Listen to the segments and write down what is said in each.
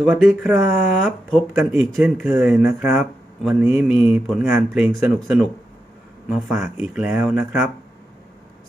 สวัสดีครับ พบกันอีกเช่นเคยนะครับ วันนี้มีผลงานเพลงสนุกสนุกๆมาฝากอีกแล้วนะครับ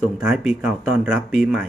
ส่งท้ายปีเก่าต้อนรับปีใหม่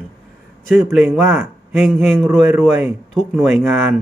ชื่อเพลงว่าเฮงเฮงรวยรวยทุกหน่วยงาน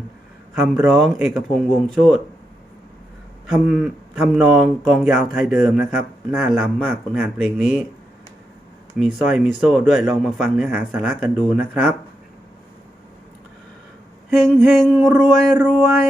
คำร้องเอกพงษ์วงโชตทำทำนองกองยาวไทยเดิมนะครับ น่าล้ำมากผลงานเพลงนี้ มีสร้อยมีโซ่ด้วยลองมาฟังเนื้อหาสาระกันดูนะครับ เฮงเฮงรวยรวย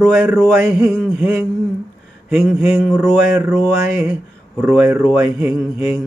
รวยรวยเฮงเฮงเฮงเฮงรวยรวยรวยรวยเฮงเฮง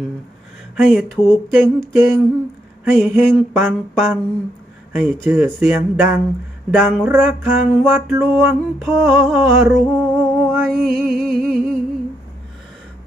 ให้ถูกเจ๊งเจ๊งให้เฮงปังปังให้ชื่อเสียงดัง ดังระฆังวัดหลวงพ่อรวย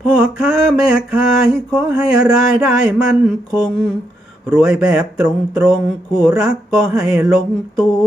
พ่อค้าแม่ขายขอให้รายได้มั่นคง รวยแบบตรงๆ คู่รักก็ให้ลงตัว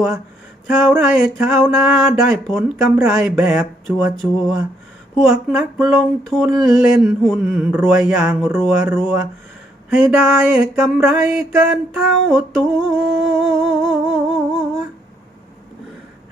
ชาวไร่ชาวนาได้ผลกำไรแบบชัวชัวร์ๆพวกนักลงทุนเล่นหุ้นรวยอย่างรัวรัวๆให้ได้กำไรเกินเท่าตัว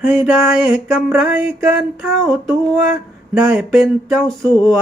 ให้ได้กำไรเกินเท่าตัว ได้เป็นเจ้าสัว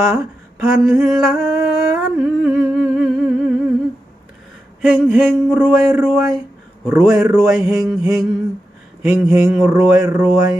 พันล้าน เฮงเฮงรวยรวยรวยรวยเฮงเฮงเฮงเฮงรวยรวย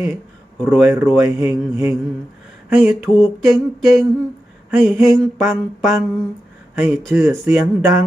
รวยรวยเฮงเฮงให้ถูกเจ๊งเจ๊งให้เฮงปังปัง ให้ชื่อเสียงดัง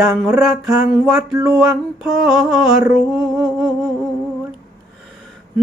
ดังระฆังวัดหลวงพ่อรวย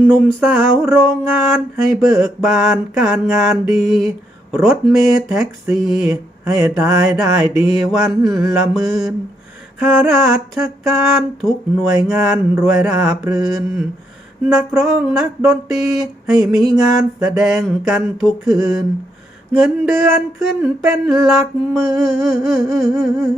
หนุ่มสาวโรงงานให้เบิกบานการงานดี รถเมล์แท็กซี่ ให้ได้ได้ดีวันละหมื่น ข้าราชการทุกหน่วยงานรวยราบรื่น นักร้องนักดนตรีให้มีงานแสดงกันทุกคืน เงินเดือนขึ้นเป็นหลักหมื่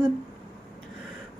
น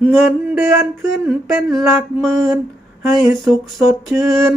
เงินเดือนขึ้นเป็นหลักหมื่น ให้สุขสดชื่น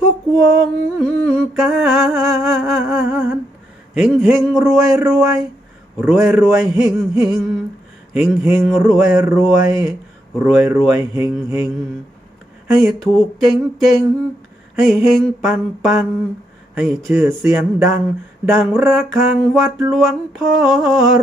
ทุกวงการเฮงเฮงรวยรวยรวยรวยเฮงเฮง เฮงเฮงรวยรวยรวยรวยเฮงเฮงให้ถูกเจ๊งเจ๊งให้เฮงปังปังให้ชื่อเสียงดัง ดังระฆังวัดหลวงพ่อ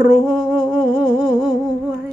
รวย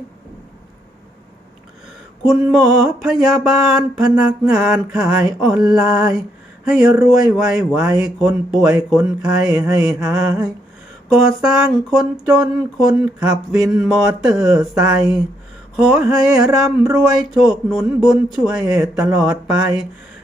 คุณหมอพยาบาลพนักงานขายออนไลน์ ให้รวยไวๆคนป่วยคนไข้ให้หาย ก่อสร้างคนจนคนขับวินมอเตอร์ไซค์ขอให้ร่ำรวยโชคหนุนบุญช่วยตลอดไป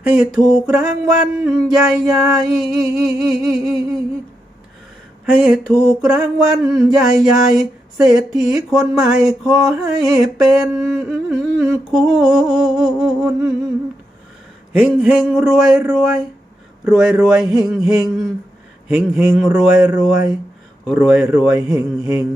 ให้ถูกรางวัลใหญ่ๆ ให้ถูกรางวัลใหญ่ๆ เศรษฐีคนใหม่ขอให้เป็นคุณเฮงเฮงรวยรวยรวยรวยเฮงเฮงเฮงเฮงรวยรวย รวยรวยเฮงเฮง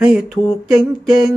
ให้ถูกเจ๊งเจง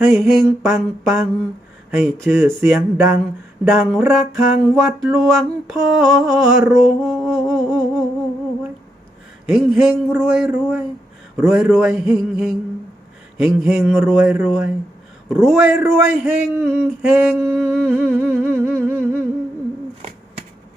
ให้เฮงปังปังให้ชื่อเสียงดัง ดังระฆังวัดหลวงพ่อรวยเฮงเฮงรวยรวยรวยรวยเฮงเฮงเฮงเฮงรวยรวยรวยรวยเฮงเฮง